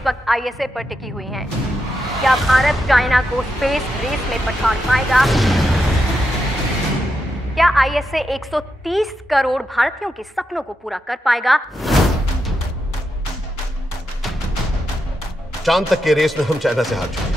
इस वक्त आईएसए पर टिकी हुई हैं। क्या भारत चाइना को स्पेस रेस में पछाड़ पाएगा? क्या आईएसए 130 करोड़ भारतीयों के सपनों को पूरा कर पाएगा? चाँद तक के रेस में हम चाइना से हार चुके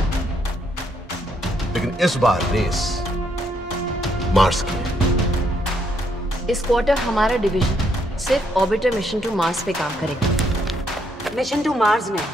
लेकिन इस बार रेस मार्स की है। इस क्वार्टर हमारा डिवीज़न सिर्फ़ ऑर्बिटर मिशन टू मार्स पे काम करेगा। मिशन टू मार्स नहीं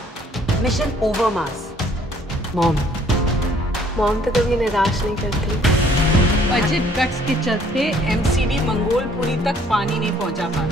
mission over Mars MOM MOM तो कभी निराश नहीं करती। बजट कट्स के चलते एमसीडी मंगोलपुरी तक पानी नहीं पहुँचा पा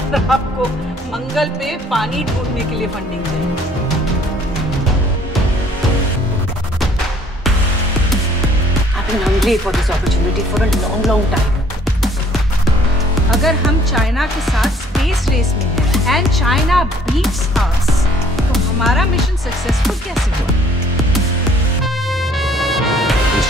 और आपको मंगल पे पानी ढूँढने के लिए फंडिंग चाहिए। Been hungry for this opportunity for a long, long time. अगर हम चाइना के साथ स्पेस रेस में हैं and China beats us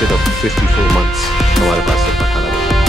instead of 54 months हमारे पास सिर्फ़ 18 महीने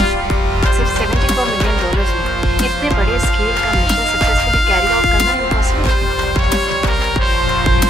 सिर्फ़ 74 मिलियन डॉलर्स में इतने बड़े स्केल का मिशन सक्सेसफुली कैरी आउट करना इम्पॉसिबल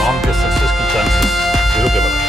मॉम के सक्सेस की चांसेस ज़ीरो के बराबर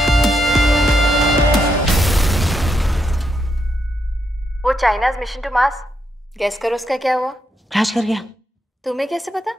वो China's mission to Mars guess करो उसका क्या हुआ? क्रैश कर गया। तुम्हें कैसे पता?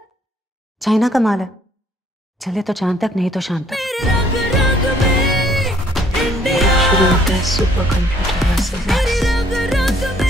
चाइना का माल है। चले तो चाँद तक नहीं तो शांत तक। शुरू होता है सुपर कंप्यूटर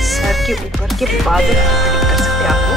सर के ऊपर के बादल की प्रेडिक्ट कर सकते हैं आपको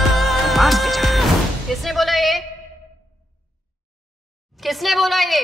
मार्स पे जाना किसने बोला ये? किसने बोला ये?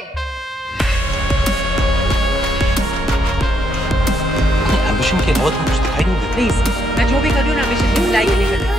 एम्बिशन के अलावा तो कुछ दिखाई नहीं देता। प्लीज़ मैं जो भी कर रही हूँ ना मिशन की भलाई के लिए कर। रही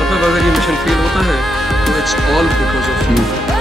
मतलब अगर ये मिशन फेल होता है तो it's all because of you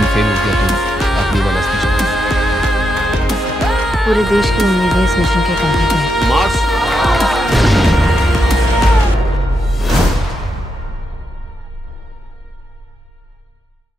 mission fail हो गया तो आप ये वाला स्पीच पूरे देश की उम्मीदें इस मिशन के हैं। मार्स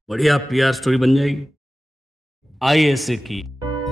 बढ़िया पीआर स्टोरी बन जाएगी। आईएसए की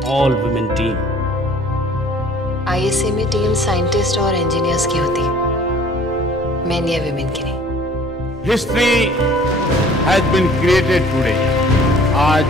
ऑल वुमेन टीम आईएसए में टीम साइंटिस्ट और इंजीनियर्स की होती। मैन या विमेन की नहीं। History has been created today आज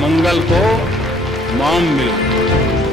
मंगल को माम मिल।